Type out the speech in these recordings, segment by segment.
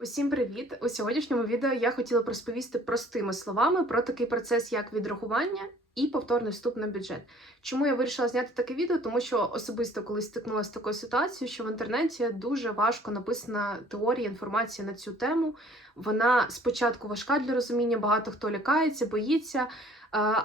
Усім привіт! У сьогоднішньому відео я хотіла б розповісти простими словами про такий процес, як відрахування і повторний вступ на бюджет. Чому я вирішила зняти таке відео? Тому що особисто коли стикнулася з такою ситуацією, що в інтернеті дуже важко написана теорія, інформація на цю тему. Вона спочатку важка для розуміння, багато хто лякається, боїться.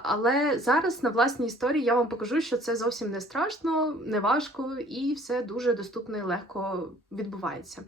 Але зараз на власній історії я вам покажу, що це зовсім не страшно, не важко і все дуже доступно і легко відбувається.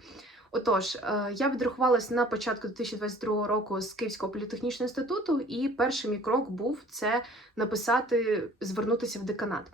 Отож, е, я відрахувалась на початку 2022 року з Київського політехнічного інституту, і перший мій крок був це написати, звернутися в деканат.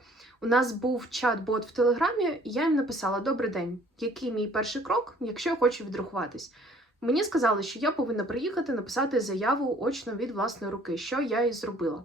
У нас був чат-бот в Телеграмі, і я їм написала: Добрий день, який мій перший крок, якщо я хочу відрахуватись. Мені сказали, що я повинна приїхати написати заяву очно від власної руки, що я і зробила.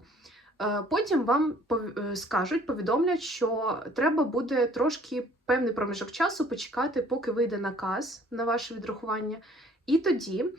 Е, Потім вам е, скажуть, повідомлять, що треба буде трошки певний проміжок часу почекати, поки вийде наказ на ваше відрахування. І тоді е,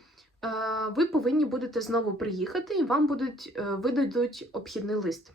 ви повинні будете знову приїхати, і вам будуть е, видадуть обхідний лист.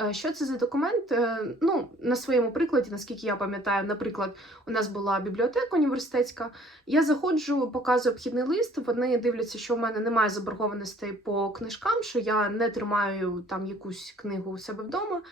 Е, Що це за документ? Ну, на своєму прикладі, наскільки я пам'ятаю, наприклад, у нас була бібліотека університетська. Я заходжу, показую обхідний лист. Вони дивляться, що в мене немає заборгованостей по книжкам, що я не тримаю там якусь книгу у себе вдома.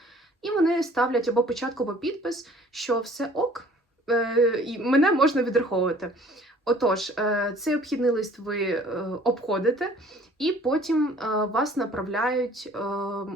І вони ставлять або початку, або підпис, що все ок, е, і мене можна відраховувати. Отож, е, цей обхідний лист ви е, обходите, і потім вас направляють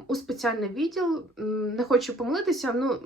у спеціальний відділ. Не хочу помилитися, ну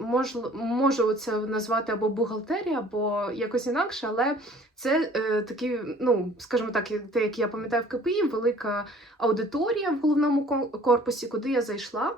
можу, це назвати або бухгалтерія, або якось інакше, але це такий, ну скажімо так, те, як я пам'ятаю в КПІ, велика аудиторія в головному корпусі, куди я зайшла.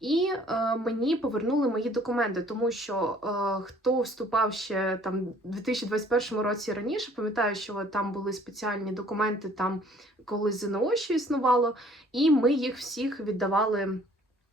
І е, мені повернули мої документи, тому що е, хто вступав ще там у 2021 році раніше, пам'ятаю, що там були спеціальні документи, там коли ЗНО ще існувало, і ми їх всіх віддавали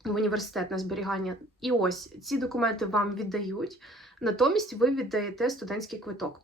в університет на зберігання. І ось ці документи вам віддають, натомість ви віддаєте студентський квиток.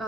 Е,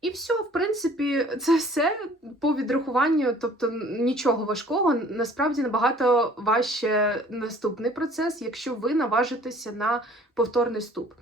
і все, в принципі, це все по відрахуванню, тобто нічого важкого. Насправді набагато важче наступний процес, якщо ви наважитеся на повторний вступ.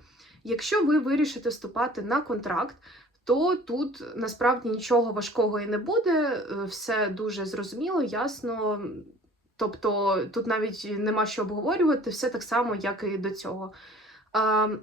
Якщо ви вирішите вступати на контракт, то тут насправді нічого важкого і не буде, е, все дуже зрозуміло, ясно. Тобто тут навіть нема що обговорювати, все так само, як і до цього.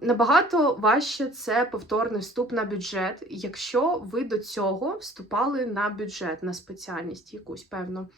Набагато важче це повторний вступ на бюджет, якщо ви до цього вступали на бюджет, на спеціальність якусь певну.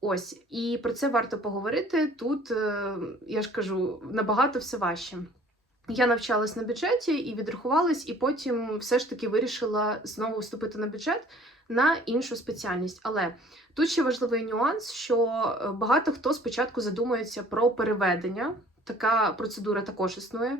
Ось, і про це варто поговорити. Тут, е, я ж кажу, набагато все важче. Я навчалась на бюджеті і відрахувалась, і потім все ж таки вирішила знову вступити на бюджет на іншу спеціальність. Але тут ще важливий нюанс, що е, багато хто спочатку задумується про переведення. Така процедура також існує.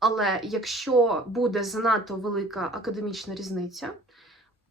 Але якщо буде занадто велика академічна різниця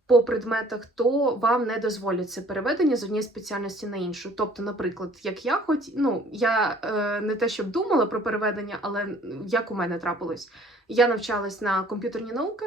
по предметах, то вам не дозволять це переведення з однієї спеціальності на іншу. Тобто, наприклад, як я хоч, ну я е, не те, щоб думала про переведення, але як у мене трапилось, я навчалась на комп'ютерні науки.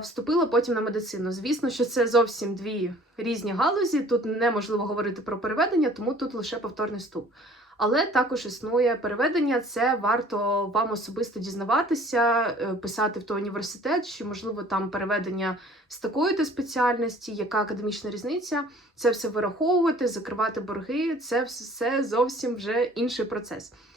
Вступила потім на медицину. Звісно, що це зовсім дві різні галузі. Тут неможливо говорити про переведення, тому тут лише повторний вступ. Але також існує переведення. Це варто вам особисто дізнаватися, е, писати в той університет, чи можливо там переведення з такої то спеціальності, яка академічна різниця. Це все вираховувати, закривати борги. Це все зовсім вже інший процес.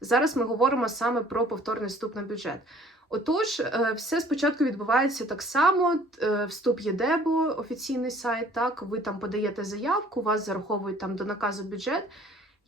Зараз ми говоримо саме про повторний вступ на бюджет. Отож, е, все спочатку відбувається так само. е, Вступ ЄДЕБу, офіційний сайт. Так, ви там подаєте заявку, вас зараховують там до наказу бюджет,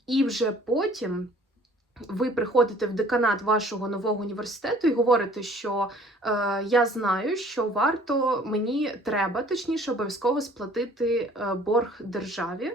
і вже потім. Ви приходите в деканат вашого нового університету і говорите, що е, я знаю, що варто мені треба, точніше, обов'язково сплатити е, борг державі,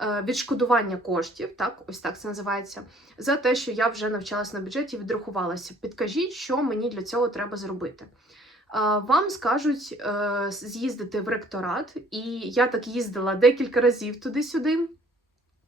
е, відшкодування коштів, так, ось так це називається, за те, що я вже навчалась на бюджеті і відрахувалася. Підкажіть, що мені для цього треба зробити. Е, Вам скажуть е, з'їздити в ректорат, і я так їздила декілька разів туди-сюди,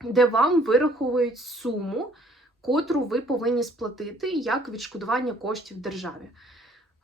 де вам вираховують суму, котру ви повинні сплатити як відшкодування коштів державі.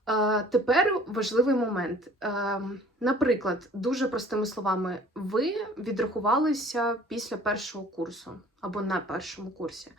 Е, Тепер важливий момент. Е, Наприклад, дуже простими словами, ви відрахувалися після першого курсу або на першому курсі.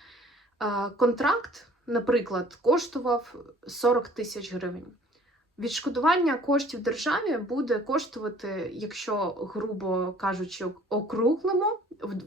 Е, Контракт, наприклад, коштував 40 тисяч гривень. Відшкодування коштів державі буде коштувати, якщо, грубо кажучи, округлимо,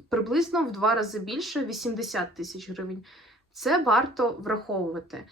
приблизно в два рази більше 80 тисяч гривень. Це варто враховувати.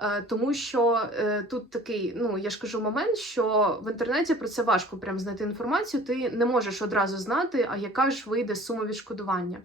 Е, Тому що е, тут такий, ну я ж кажу, момент, що в інтернеті про це важко прям знайти інформацію. Ти не можеш одразу знати, а яка ж вийде сума відшкодування.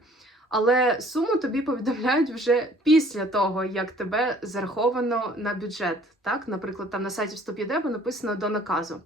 Але суму тобі повідомляють вже після того, як тебе зараховано на бюджет. Так, наприклад, там на сайті Вступ'єдебо написано до наказу.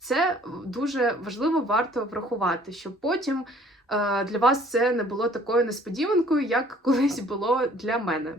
Це дуже важливо, варто врахувати, щоб потім е, для вас це не було такою несподіванкою, як колись було для мене.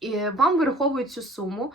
І вам вираховують цю суму.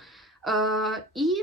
Е, і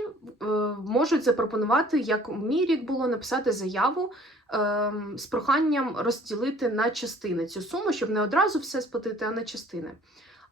е, можуть запропонувати, як у мій рік було, написати заяву е, з проханням розділити на частини цю суму, щоб не одразу все сплатити, а на частини.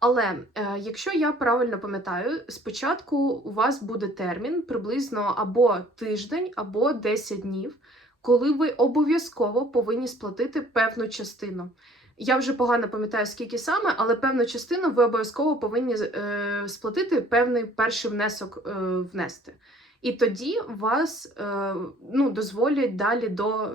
Але е, якщо я правильно пам'ятаю, спочатку у вас буде термін приблизно або тиждень, або 10 днів, коли ви обов'язково повинні сплатити певну частину. Я вже погано пам'ятаю, скільки саме, але певну частину ви обов'язково повинні е, сплатити певний перший внесок е, внести. І тоді вас е, ну, дозволять далі до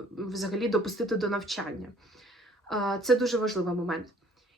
взагалі допустити до навчання. Е, це дуже важливий момент.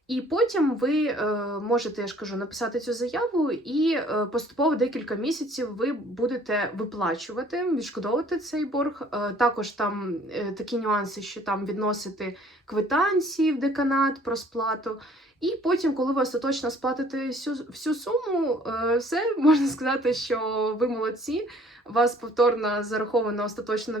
І потім ви е, можете, я ж кажу, написати цю заяву, і е, поступово декілька місяців ви будете виплачувати, відшкодовувати цей борг. Е, також там такі нюанси, що там відносити квитанції в деканат про сплату. І потім, коли ви остаточно сплатите всю, всю суму, все можна сказати, що ви молодці. Вас повторно зараховано остаточно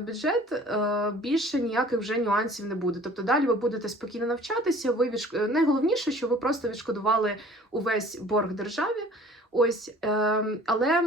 бюджет, е, більше ніяких вже нюансів не буде. Тобто далі ви будете спокійно навчатися. Ви відшк... е, найголовніше, що ви просто відшкодували увесь борг державі. Ось, е, але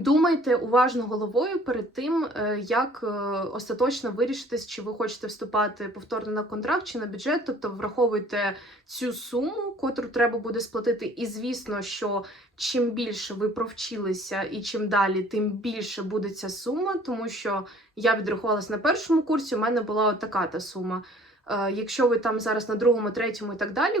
думайте уважно головою перед тим, е, як е, остаточно вирішитись, чи ви хочете вступати повторно на контракт чи на бюджет. Тобто враховуйте цю суму, котру треба буде сплатити. І звісно, що чим більше ви провчилися і чим далі, тим більше буде ця сума, тому що я відрахувалася на першому курсі, у мене була така та сума. Е, Якщо ви там зараз на другому, третьому і так далі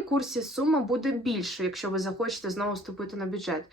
курсі, сума буде більше, якщо ви захочете знову вступити на бюджет.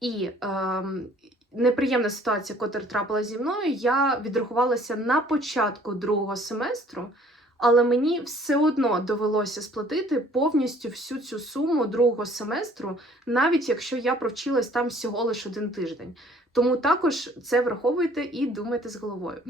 І ем, неприємна ситуація, котра трапила зі мною, я відрахувалася на початку другого семестру, але мені все одно довелося сплатити повністю всю цю суму другого семестру, навіть якщо я провчилась там всього лише один тиждень. Тому також це враховуйте і думайте з головою.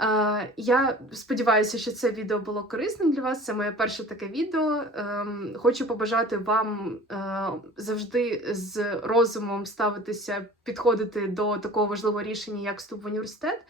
Е, я сподіваюся, що це відео було корисним для вас. Це моє перше таке відео. Ем, хочу побажати вам е, завжди з розумом ставитися, підходити до такого важливого рішення, як вступ в університет.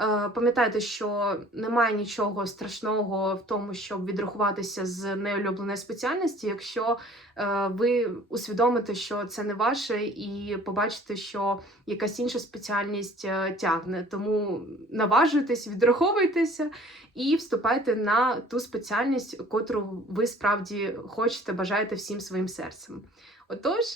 Е, Пам'ятайте, що немає нічого страшного в тому, щоб відрахуватися з неулюбленої спеціальності, якщо е, ви усвідомите, що це не ваше, і побачите, що якась інша спеціальність е, тягне. Тому наважуйтесь, відраховуйтеся і вступайте на ту спеціальність, котру ви справді хочете, бажаєте всім своїм серцем. Отож,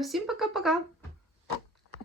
всім пока-пока!